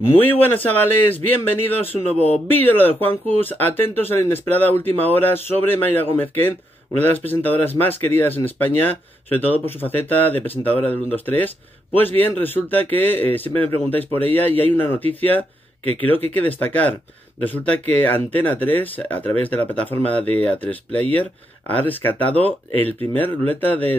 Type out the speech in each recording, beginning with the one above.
Muy buenas chavales, bienvenidos a un nuevo vídeo de Juanjus, atentos a la inesperada última hora sobre Mayra Gómez Ken, una de las presentadoras más queridas en España, sobre todo por su faceta de presentadora del 1-2-3. Pues bien, resulta que eh, siempre me preguntáis por ella y hay una noticia que creo que hay que destacar. Resulta que Antena 3, a través de la plataforma de A3 Player, ha rescatado el primer ruleta de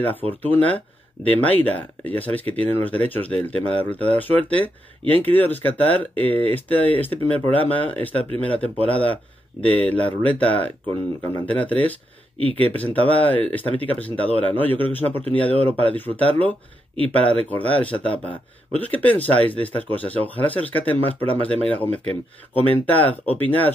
la fortuna de Mayra. Ya sabéis que tienen los derechos del tema de la Ruta de la Suerte y han querido rescatar eh, este, este primer programa, esta primera temporada de la ruleta con, con Antena 3 y que presentaba esta mítica presentadora, ¿no? Yo creo que es una oportunidad de oro para disfrutarlo y para recordar esa etapa. ¿Vosotros qué pensáis de estas cosas? Ojalá se rescaten más programas de Mayra Gómez Kem. Comentad, opinad,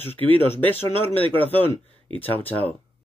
suscribiros, beso enorme de corazón y chao chao.